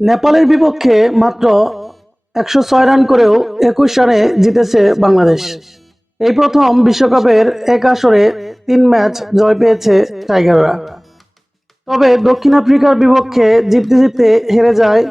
নেপালের বিপক্ষে মাত্র একশো ছয় রান করেও একুশ রানে জিতেছে বাংলাদেশ। এই প্রথম বিশ্বকাপের এক আসরে তিন ম্যাচ জয় পেয়েছে টাইগাররা। তবে দক্ষিণ আফ্রিকার বিপক্ষে জিততে জিততে হেরে যায়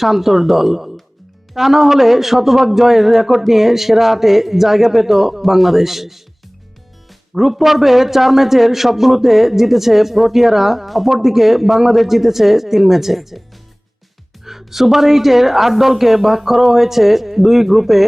শান্তর দল। তা না হলে শতভাগ জয়ের রেকর্ড নিয়ে সেরা আটে জায়গা পেত বাংলাদেশ। গ্রুপ পর্বে চার ম্যাচের সবগুলোতে জিতেছে প্রোটিয়ারা, অপরদিকে বাংলাদেশ জিতেছে তিন ম্যাচে। সুপার এইটের আট দলকে ভাগ করা হয়েছে দুই গ্রুপে।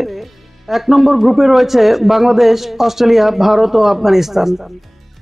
এক নম্বর গ্রুপে রয়েছে বাংলাদেশ, অস্ট্রেলিয়া, ভারত ও আফগানিস্তান।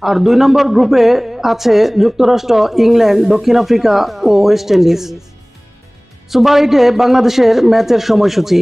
আর দুই নম্বর গ্রুপে আছে যুক্তরাষ্ট্র, ইংল্যান্ড, দক্ষিণ আফ্রিকা ও ওয়েস্ট ইন্ডিজ। সুপার এইটে বাংলাদেশের ম্যাচের সময়সূচি।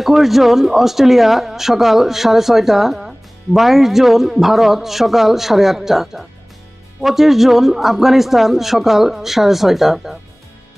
একুশ জুন অস্ট্রেলিয়া সকাল সাড়ে ছয়টা, বাইশ জুন ভারত সকাল সাড়ে আটটা, পঁচিশ জুন আফগানিস্তান সকাল সাড়ে ছয়টা।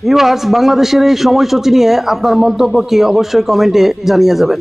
ভিউয়ার্স বাংলাদেশের এই সময়সূচি নিয়ে আপনার মন্তব্য কি অবশ্যই কমেন্টে জানিয়ে যাবেন।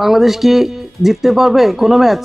বাংলাদেশ কি জিততে পারবে কোনো ম্যাচ?